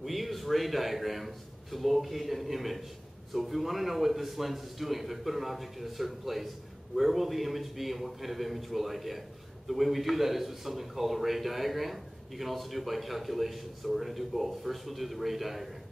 we use ray diagrams to locate an image. So if we want to know what this lens is doing, if I put an object in a certain place, where will the image be and what kind of image will I get? The way we do that is with something called a ray diagram. You can also do it by calculation, so we're going to do both. First we'll do the ray diagram.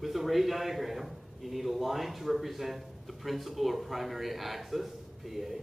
With a ray diagram, you need a line to represent the principal or primary axis, PA.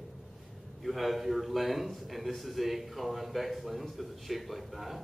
You have your lens, and this is a convex lens because it's shaped like that.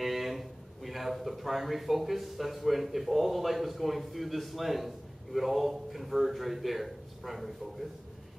And we have the primary focus. That's when, if all the light was going through this lens, it would all converge right there. It's primary focus.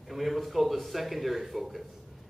And we have what's called the secondary focus.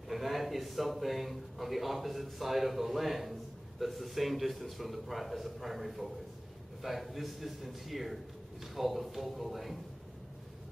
And that is something on the opposite side of the lens that's the same distance from the as a primary focus. In fact, this distance here is called the focal length.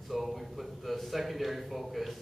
So we put the secondary focus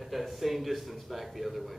at that same distance back the other way.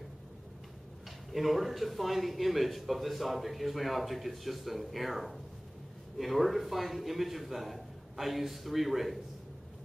In order to find the image of this object, here's my object, it's just an arrow. In order to find the image of that, I use three rays.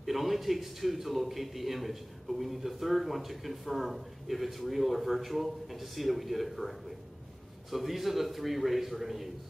It only takes two to locate the image, but we need the third one to confirm if it's real or virtual and to see that we did it correctly. So these are the three rays we're going to use.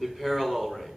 The parallel ray.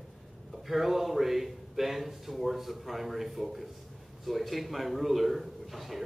A parallel ray bends towards the primary focus. So I take my ruler, which is here,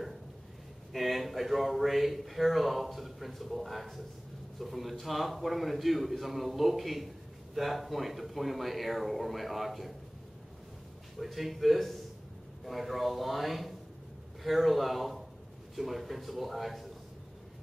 and I draw a ray parallel to the principal axis. So from the top, what I'm going to do is I'm going to locate that point, the point of my arrow or my object. So I take this and I draw a line parallel to my principal axis.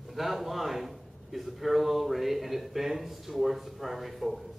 And that line is the parallel ray and it bends towards the primary focus.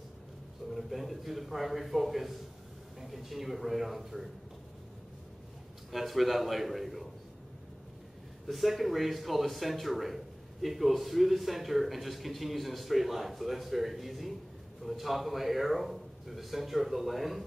So I'm going to bend it through the primary focus and continue it right on through. That's where that light ray goes. The second ray is called a center ray. It goes through the center and just continues in a straight line. So that's very easy. From the top of my arrow through the center of the lens,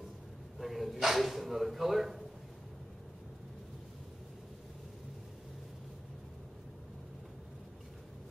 I'm going to do this in another color.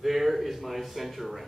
There is my center ray.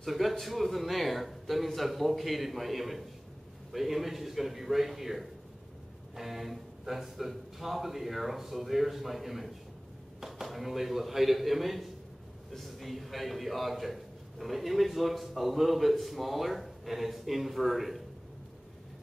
So I've got two of them there. That means I've located my image. My image is going to be right here. And that's the top of the arrow, so there's my image. I'm going to label it height of image. This is the height of the object. And my image looks a little bit smaller and it's inverted.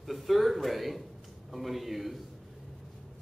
The third ray I'm going to use,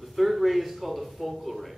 the third ray is called the focal ray.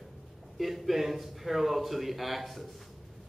It bends parallel to the axis.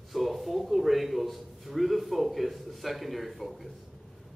So a focal ray goes through the focus, the secondary focus.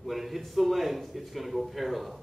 When it hits the lens, it's going to go parallel.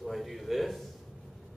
So I do this,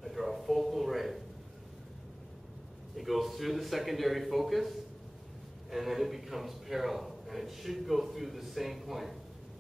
I draw a focal ray. It goes through the secondary focus, and then it becomes parallel. And it should go through the same point.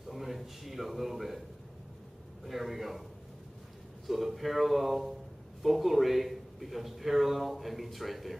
So I'm going to cheat a little bit. There we go. So the parallel focal ray becomes parallel and meets right there.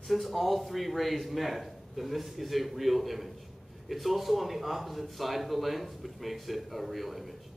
Since all three rays met, then this is a real image. It's also on the opposite side of the lens, which makes it a real image.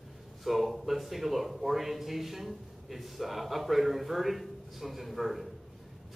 So let's take a look. Orientation, it's uh, upright or inverted. This one's inverted.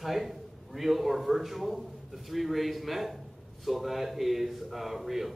Type, real or virtual. The three rays met, so that is uh, real.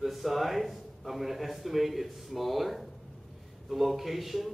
The size, I'm going to estimate it's smaller. The location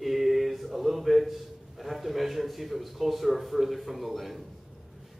is a little bit, I'd have to measure and see if it was closer or further from the lens.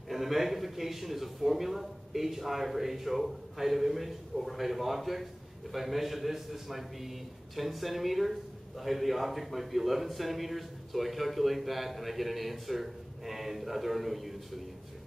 And the magnification is a formula, HI over HO, height of image over height of object. If I measure this, this might be 10 centimeters. The height of the object might be 11 centimeters. So I calculate that and I get an answer and uh, there are no units for the answer.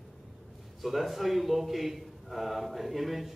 So that's how you locate um, an image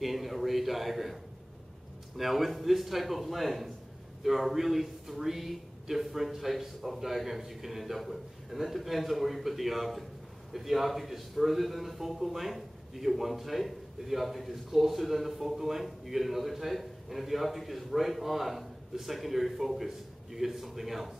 in a ray diagram. Now with this type of lens, there are really three different types of diagrams you can end up with. And that depends on where you put the object. If the object is further than the focal length, you get one type. If the object is closer than the focal length, you get another type. And if the object is right on the secondary focus, you get something else.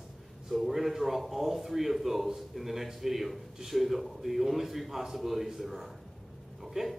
So we're going to draw all three of those in the next video to show you the, the only three possibilities there are. Okay?